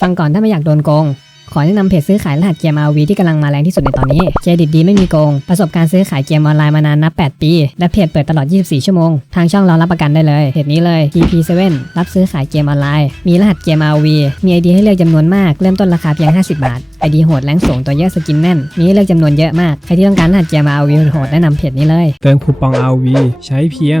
ฟังก่อนถ้าไม่อยากโดนโกง ขอแนะนำเพจซื้อขายรหัสเกม RV ที่กำลังมาแรงที่สุดในตอนนี้เครดิตดีไม่มีโกง ประสบการณ์ซื้อขายเกมออนไลน์มานานนับ 8 ปี และเพจเปิดตลอด 24 ชั่วโมง ทางช่องเรารับประกันได้เลย เพจนี้เลย TP7 รับซื้อขายเกมออนไลน์ มีรหัสเกม RV มีไอเดียให้เลือกจำนวนมาก เริ่มต้นราคาเพียง 50 บาท ID โหดแรงสูงตัวเยอะสกินแน่น มีให้เลือกจำนวนเยอะมาก ใครที่ต้องการรหัสเกม RV โหดแนะนำเพจนี้เลย เติมคูปอง RV ใช้เพียง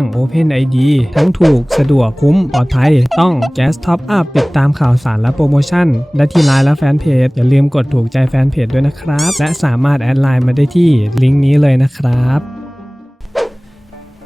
Open ID ทั้งถูกสะดวกคุ้มปลอดภัย ต้อง Gas Top Up ติดตามข่าวสารและโปรโมชั่นและที่ไลน์และแฟนเพจ อย่าลืมกดถูกใจแฟนเพจด้วยนะครับ และสามารถแอดไลน์มาได้ที่ลิงก์นี้เลยนะครับ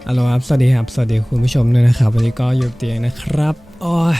ฮัลโหลครับ สวัสดีครับ สวัสดีคุณผู้ชมด้วยนะครับ วันนี้ก็อยู่เตียงนะครับ โอ้ย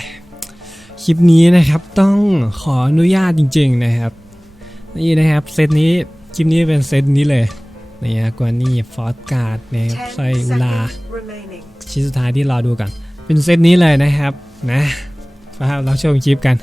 คลิปนี้นะครับต้องขออนุญาตจริง ๆ นะครับ นี่นะครับเซตนี้คลิปนี้เป็นเซตนี้เลยนี่ฮะกวานี่ฟอสการ์ดนะครับไส้อุลา remaining. ชิ้นสุดท้ายที่รอดูกัน เป็นเซตนี้เลยนะครับนะนะครับเราชมคลิปกัน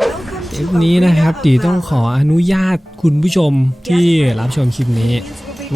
Welcome คลิปนี้นะครับตีต้องขออนุญาตคุณผู้ชมที่รับชมคลิปนี้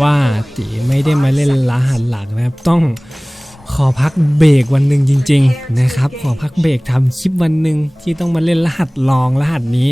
ว่าตีไม่ได้มาเล่นรหัสหลักนะครับต้องขอพักเบรกวันหนึ่งจริง ๆ นะครับ ขอพักเบรกทำคลิปวันหนึ่งที่ต้องมาเล่นรหัสลองรหัสนี้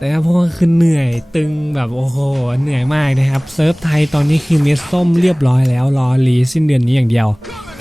นะครับเพราะว่าคือเหนื่อยตึงแบบโอ้โหเหนื่อยมากนะครับเซิร์ฟไทยตอนนี้คือเม็ดส้มเรียบร้อยแล้วรอรีสิ้นเดือนนี้อย่างเดียว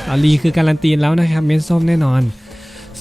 รอรีคือการันตีแล้วนะครับเม็ดส้มแน่นอน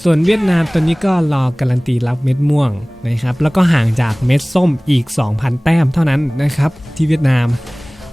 ส่วนเวียดนามตอนนี้ก็รอการันตีรับเม็ดม่วงนะครับแล้วก็ห่างจากเม็ดส้มอีก 2,000 แต้มเท่านั้นนะครับที่เวียดนาม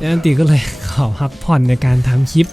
การันตีก็เลยขอพักผ่อนในการทำคลิป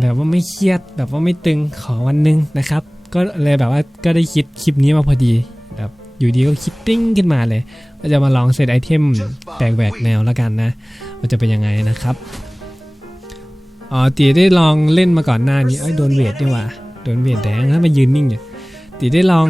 แบบว่าไม่เครียดแบบว่าไม่ตึงขอวันหนึงนะครับก็เลยแบบว่าก็ได้คิดคลิปนี้มาพอดี อยู่ดีก็คิดติ้งขึ้นมาเลยว่าจะมาลองเซตไอเทมแปลกแหวกแนวแล้วกันนะว่าจะเป็นยังไงนะครับอ๋อตีได้ลองเล่นมาก่อนหน้านี้เอ้โดนเวทดีว่าโดนเวียดแดงถ้ามายืนนิ่งเนี่ยตีได้ลอง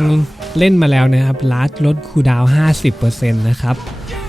เล่นมาแล้วนะครับลาดลดคูดาวน์50%นะครับ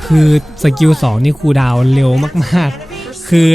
คือสกิล2นี่คูดาวเร็วมากๆ คือ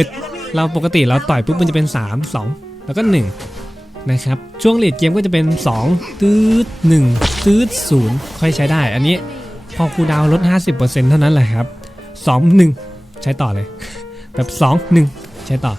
เราปกติเราต่อยปุ๊บมันจะเป็น 3 2 แล้วก็ 1 นะครับ ช่วงเลดเกมก็จะเป็น 2 ตืด1ตืด0 ค่อยใช้ได้ อันนี้พอคูลดาวน์ลด 50%เท่านั้นแหละครับ 2 1 ใช้ต่อเลย แบบ 2 1 ใช้ต่อ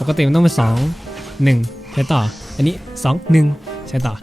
ปกติมันต้องเป็น2 1 ใช้ต่อ อันนี้ 2 1 ใช้ต่อ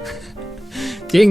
จริง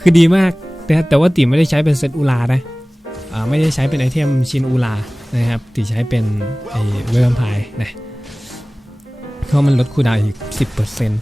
คือดีมาก แต่แต่ว่าติไม่ได้ใช้เป็นเซตอูลานะอ่าไม่ได้ใช้เป็นไอเทมชินอูลานะครับติใช้เป็นไอเวลมพายนะ เพราะมันลดคูดาวน์อีก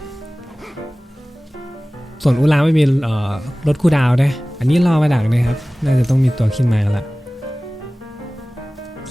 10%ส่วนอูลาไม่มีลดคูดาวนะอันนี้รอมาดักนะครับ น่าจะต้องมีตัวขึ้นมาแล้วล่ะ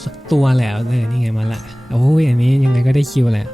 สักตัวแล้วเลยนี่ไงมาละโอ้ยอันนี้ยังไงก็ได้คิวแหละ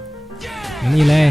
อันนี้เลย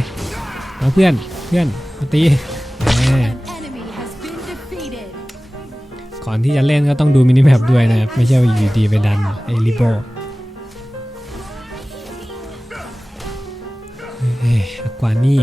เอาเพื่อนเพื่อนมาตีก่อนที่จะเล่นก็ต้องดูมินิแมปด้วยนะครับ ไม่ใช่ว่าอยู่ดีไปดันไอ้ริโบ กวานี่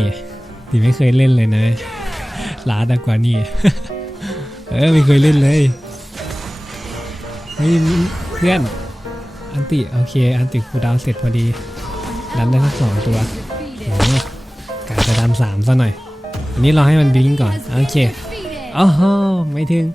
ที่ไม่เคยเล่นเลยนะลาดอากวานี่เออไม่เคยเล่นเลยเฮ้ยเพื่อนอันติโอเค อันติคูดาวเสร็จพอดี ดันได้ทั้งสองตัวโอ้โหกาจะดันสามซะหน่อยอันนี้เราให้มันบิงก่อน โอเคโอ้โหไม่ถึง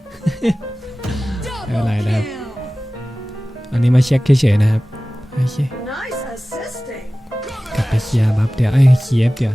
ไม่เป็นไรนะครับ อันนี้มาเช็คเฉยๆนะครับ โอเค Nice assisting. กลับไปเคลียร์บัฟเดี๋ยวไอ้ยเคลียร์เดี๋ยว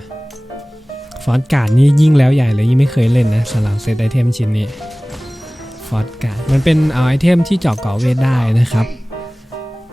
ฟอนต์การ์ดนี่ยิ่งแล้วใหญ่เลยยิ่งไม่เคยเล่นนะสำหรับเซตไอเทมชิ้นนี้ฟอนต์การ์ดมันเป็นเอาไอเทมที่เจาะเกาะเวทได้นะครับ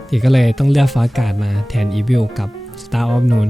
ที่ก็เลยต้องเลือกฟอนต์การ์ดมาแทนอีวิลกับ Star of Noon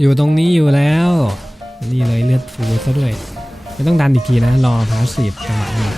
อยู่ตรงนี้อยู่แล้ว นี่เลยเลือดฟูซะด้วย ไม่ต้องดันอีกทีนะ รอพาสซีฟจังหวะนี้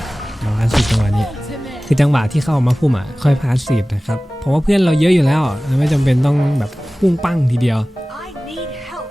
รอพาสซีฟจังหวะนี้ Ultimate. คือจังหวะที่เข้ามาพุ่มอะค่อยพาสซีฟนะครับ เพราะว่าเพื่อนเราเยอะอยู่แล้ว ไม่จำเป็นต้องแบบปุ้งปั้งทีเดียว I need help.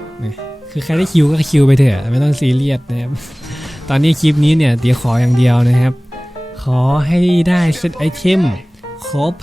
คือใครได้คิวก็คิวไปเถอะไม่ต้องซีเรียสนะครับ ตอนนี้คลิปนี้เนี่ยเดี๋ยวขออย่างเดียวนะครับ ขอให้ได้เซตไอเทมครบ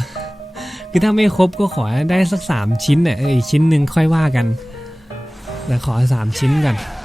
คือถ้าไม่ครบก็ขอให้ได้สักสามชิ้นเนี่ยเอออีกชิ้นหนึ่งค่อยว่ากันแต่ขอสามชิ้นกันอัน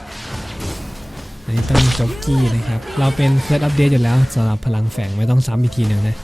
นี้ต้องจ็อกกี้นะครับ เราเป็นเฟิร์สอัปเดตอยู่แล้วสำหรับพลังแฝงไม่ต้องซ้ำอีกทีหนึ่งนะ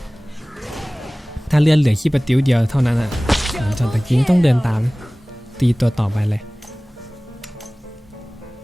ถ้าเลื่อนเหลือขี้ประติ้วเดียวเท่านั้นอะหลังจากตะกี้ต้องเดินตาม ตีตัวต่อไปเลย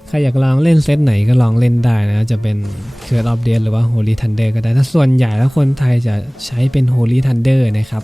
ใครอยากลองเล่นเซตไหนก็ลองเล่นได้นะ จะเป็นเคิร์ดออฟเดหรือว่า Holy Thunder ก็ได้ ถ้าส่วนใหญ่แล้วคนไทยจะใช้เป็น Holy Thunder นะครับ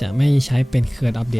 จะไม่ใช้เป็นเคิร์ดออฟเด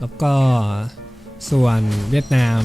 แล้วก็ ส่วนเวียดนาม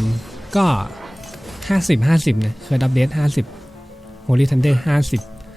ก็ 50 50นะเคยอัปเดต50 Holy Thunder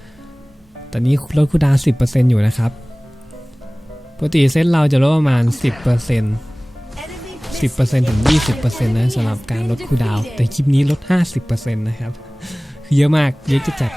50 ตอนนี้ลดคูดาว10%อยู่นะครับ ปกติเซตเราจะลดประมาณ 10% 10%ถึง 20%นะสำหรับการลดคูดาว แต่คลิปนี้ลด 50%นะครับ คือเยอะมาก เยอะจะจัด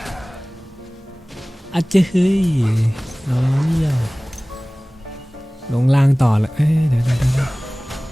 อาจจะเฮ้ยน้องเนี่ยลงล่างต่อเลยเอ้ยเดี๋ยวเดี๋ยว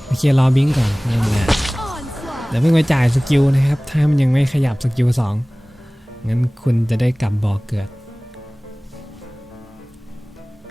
โอเครอบิงก่อนนั่นแหละเดี๋ยวเพิ่งไปจ่ายสกิลนะครับ ถ้ามันยังไม่ขยับสกิลสองงั้นคุณจะได้กลับบอกเกิด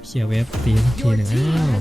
เคลียร์เว็บตีสักทีหนึ่งอ้าว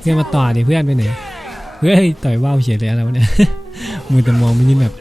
เพื่อนมาต่อดิเพื่อนไปไหนเฮ้ยต่อยว่าวเฉยเลยอะไรวเนี่ยมือแต่มองมินิแมป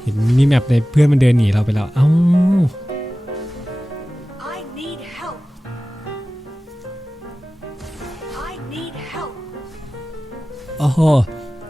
เห็นมินิแมปเลยเพื่อนมันเดินหนีเราไปแล้วเอ้า โอ้โห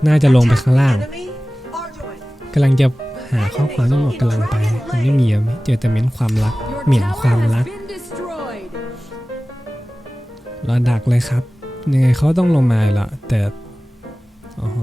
น่าจะลงไปข้างล่างกำลังจะหาข้อความที่บอกกำลังไปมันไม่มีเจอแต่เม้นความรัก เหมียนความรักรอดักเลยครับยังไงเขาต้องลงมาอยู่แล้วแต่โอ้โห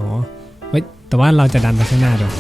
เฮ้ยแต่ว่าเราจะดันไปข้างหน้าด้วย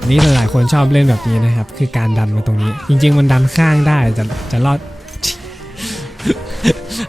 อันนี้หลายๆคนชอบเล่นแบบนี้นะครับ คือการดันมาตรงนี้ จริง ๆ มันดันข้างได้จะจะรอด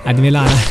อันนี้ไม่รอดนะ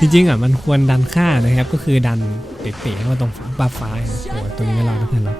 จริงๆอะมันควรดันข้านะครับ ก็คือดันเป๋ๆเข้ามาตรงบ้าฟ้าเนี่ยโอ้ตรงนี้ไม่รอดนะเพื่อนเรา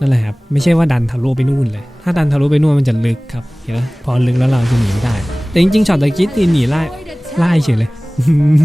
นั่นแหละครับไม่ใช่ว่าดันทะลุไปนู่นเลย ถ้าดันทะลุไปนู่นมันจะลึกครับเห็นไหมพอลึกแล้วเราจะหนีไม่ได้ แต่จริงๆช็อตตะกี้ตีหนีไล่ไล่เฉยเลย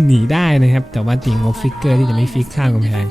หนีได้นะครับ แต่ว่าตีงบฟิกเกอร์ที่จะไม่ฟิกข้างกำแพง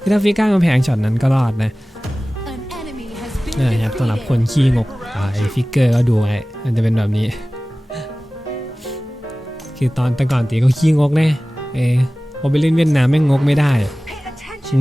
คือถ้าฟิกข้างกำแพงช็อตนั้นก็รอดนะนะครับสำหรับคนขี้งกไอ้ฟิกเกอร์ก็ดูไว้มันจะเป็นแบบนี้ คือตอนแต่ก่อนตีก็ขี้งกแน่เออพอไปเล่นเวียดนามแม่งงกไม่ได้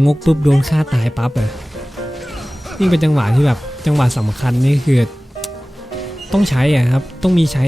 งกปุ๊บโดนฆ่าตายปั๊บเลยนี่เป็นจังหวะที่แบบจังหวะสำคัญนี่คือ ต้องใช้อะครับ ต้องมีใช้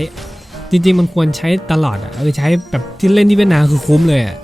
จริงๆมันควรใช้ตลอดอะเออใช้แบบที่เล่นที่เวียดนามคือคุ้มเลยอะ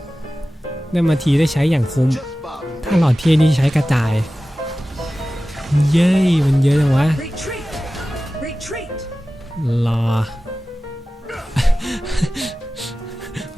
ได้มาทีได้ใช้อย่างคุ้ม ถ้าหลอดเทียนี่ใช้กระจาย เย้ยมันเยอะจังวะรอ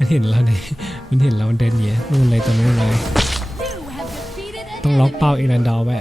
มันเห็นเราเนี่ยมันเห็นเราเดินหนีนู่นเลยตรงนู้นเลย ต้องล็อกเป้าอีรันดอร์ไว้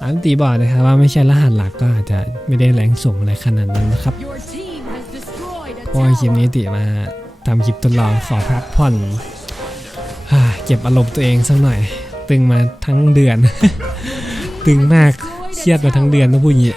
อันตีบอกนะครับว่าไม่ใช่รหัสหลักก็อาจจะไม่ได้แรงสูงอะไรขนาดนั้นนะครับเพราะคลิปนี้ติมาทำคลิปทดลองขอพักผ่อนอ่าเก็บอารมณ์ตัวเองสักหน่อย ตึงมาทั้งเดือน ตึงมากเครียดมาทั้งเดือนต้องพูดอย่างนี้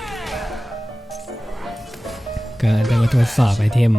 ก็จะมาตรวจสอบไอเทม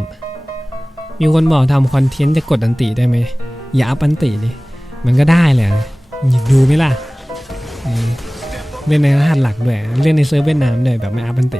มีคนบอกทำคอนเทนต์จะกดอันติได้ไหมอย่าอัพอันติดิมันก็ได้แหละอยดูไหมล่ะเล่นในรหัสหลักด้วย เล่นในเซิร์ฟเวียดนามด้วยแบบไม่อัพอันติ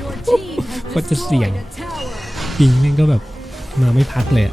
Your team has โคตรจะเสี่ยงปิงแม่ก็แบบมาไม่พักเลย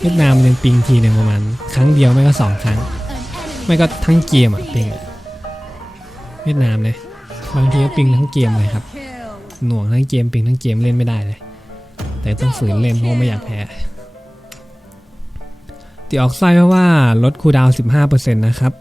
เวียดนามมันยังปิงทีหนึ่งประมาณครั้งเดียวไม่ก็สองครั้ง ไม่ก็ทั้งเกมอะปิงเวียดนามเลยบางทีก็ปิงทั้งเกมเลยครับ หน่วงทั้งเกมปิงทั้งเกมเล่นไม่ได้เลย แต่ต้องฝืนเล่นเพราะไม่อยากแพ้ตีออกไส้เพราะว่าลดคูดาวน์15%นะครับ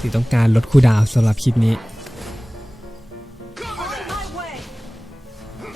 ตีต้องการลดคูดาวสำหรับคลิปนี้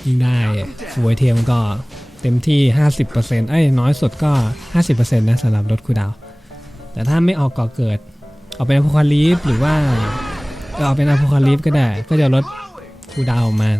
ยิ่งได้ฟูไอเทมก็เต็มที่ 50%เอ้ยน้อยสุดก็ 50%นะสำหรับลดคูดาว แต่ถ้าไม่ออกก่อเกิดออกเป็นอพคาลิฟหรือว่าเออออกเป็นอพคาลิฟก็ได้ก็จะลด คูดาวน์ประมา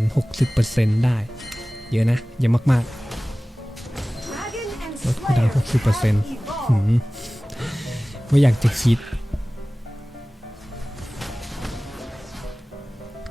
60%ได้ เยอะนะ เยอะมาก Dragon and ลดคูดาว 60%หืมไม่อยากจะคิด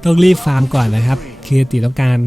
ต้องรีบฟาร์มก่อนนะครับ คือติต้องการ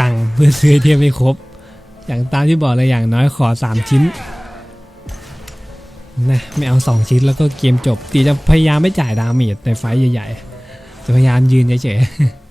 ตังค์เพื่อซื้อเทียมให้ครบ อย่างตามที่บอกเลยอย่างน้อยขอ 3 ชิ้นนะไม่เอา 2 ชิ้นแล้วก็เกมจบตีจะพยายามไม่จ่ายดาเมจในไฟใหญ่ๆ จะพยายามยืนเฉยๆ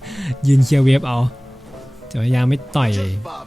ยืนเคลียร์เวฟเอาจะพยายามไม่ต่อย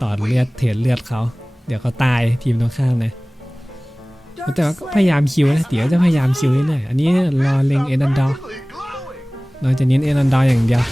ต่อเลือดเทรดเลือดเขา เดี๋ยวเขาตายทีมตรงข้ามนะแต่ว่าก็พยายามคิวนะเดี๋ยวจะพยายามคิวเรื่อยๆอันนี้รอเล็งเอนันดอร์เราจะเน้นเอนันดอร์อย่างเดียว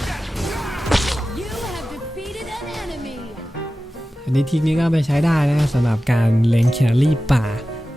อันนี้ทีนี้ก็ไปใช้ได้นะสำหรับการเล็งแครี่ป่า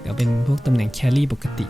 เดี๋ยวเป็นพวกตำแหน่งแครี่ปกติ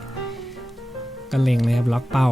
ก็เล็งเลยครับล็อกเป้า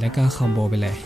แล้วก็คอมโบไปเลย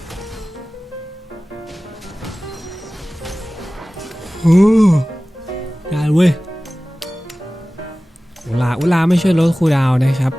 ได้เว้ยอุลาอุลาไม่ช่วยลดคูดาวนะครับ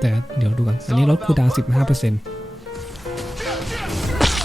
แต่เดี๋ยวดูก่อนอันนี้ลดคูดาวน์15%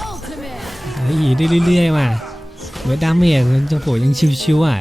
Ultimate. เฮ้ยได้เรื่อยๆมาเวทดาเมจมันจะโผยังชิวๆอะ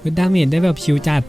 เวทดาเมจได้แบบชิวจัด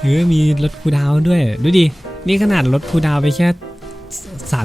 เฮ้ยมีลดคูดาวด้วย ดูดิ นี่ขนาดลดคูดาวไปแค่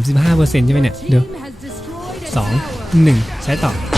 35%ใช่ไหมเนี่ย เดี๋ยว Team has destroyed a สองหนึ่งใช้ต่อ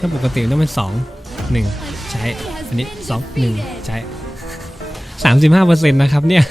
ถ้าปกติต้องเป็นสองหนึ่งใช้ อันนี้สองหนึ่งใช้สามสิบห้าเปอร์เซ็นต์นะครับเนี่ย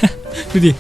ดูดิ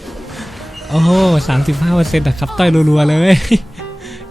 โอ้โหสามสิบห้าเปอร์เซ็นต์นะครับ ต้อยรัวๆเลย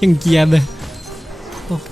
ยังเกียร์เลย โอ้โห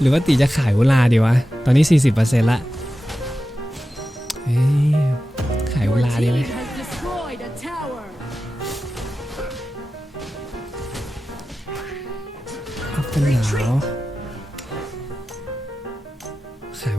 หรือว่าตีจะขายเวลาดีวะ ตอนนี้สี่สิบเปอร์เซ็นต์ละขายเวลาดีไหมอัพเป็นหนาว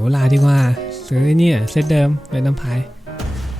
เวลาดีกว่า ซื้อเนี่ยเซตเดิมเป็นน้ำพาย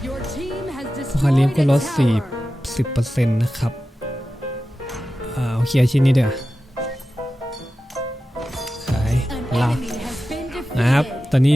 Your team has พอคาลิฟก็ลดสี่ tower. สิบเปอร์เซ็นต์นะครับอ่าเอาเคลียร์ชิ้นนี้เดี๋ยวขาย An เรานะครับ ตอนนี้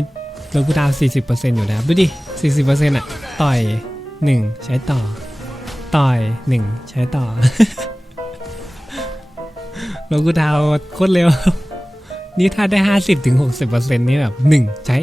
เรากูดาวสี่สิบเปอร์เซ็นต์อยู่นะครับ ดูดิสี่สิบเปอร์เซ็นต์อะต่อยหนึ่งใช้ต่อ ต่อยหนึ่งใช้ต่อเรากูดาวโคตรเร็ว นี่ถ้าได้ห้าสิบถึงหกสิบเปอร์เซ็นต์นี่แบบหนึ่งใช้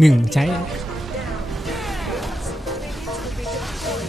หนึ่งใช้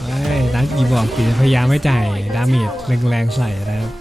เอ้ยดักอีบอกตีพยายามไม่จ่ายดาเมจแรงๆใส่นะครับ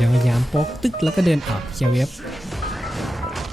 จะพยายามโป๊กตึกแล้วก็เดินออกเคลียร์เว็บ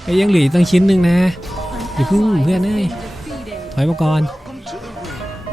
ไอ้ยยังเหลืออกตั้งชิ้นหนึ่งนะ An อย่าเพิ่ง ally เพื่อน has เอ้ย been defeated. ถอยมาก่อน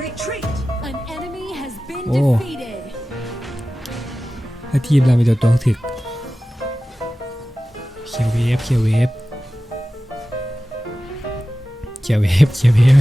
Retreat. An enemy has been Oh. defeated. ถ้าทีมเรามีตัวตัวถึกเคลียร์เว ฟเคลียร์เวฟเคลียร์เวฟเคลียร์เวฟ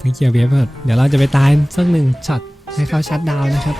ต้งเคลียร์เวฟเดี๋ยวเราจะไปตายสักหนึ่งช็อตให้เขาชัดดาวนะครับ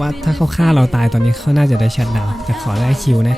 ว่าถ้าเขาฆ่าเราตายตอนนี้เขาน่าจะได้ชัดดาวแต่ขอได้ ally คิวนะ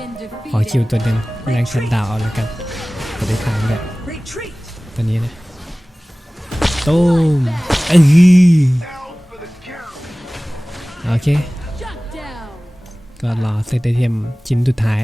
ขอคิวตัวหนึ่งแรงชัดดาวเอาแล้วกันจะได้ทางแบบตัวนี้นะตูมเอ้ยโอเค ก็รอเซตไอเทมชิ้นสุดท้าย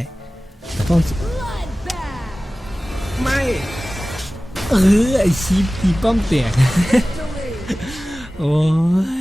แต่ต้อง Bloodbath. ไม่เออไอชีพตีป้อมเตียกโอ้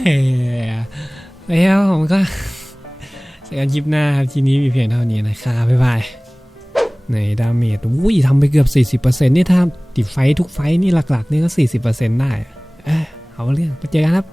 ยแล้วผมก็เจอกันคลิปหน้าครับทีนี้มีเพียงเท่านี้นะครับบ๊ายบายในดาเมจอุ้ยทำไปเกือบ 40%นี่ถ้าติดไฟท์ทุกไฟท์นี่หลักๆนี่ก็ 40%ได้เอยเอาเรื่องไปเจอกันครับ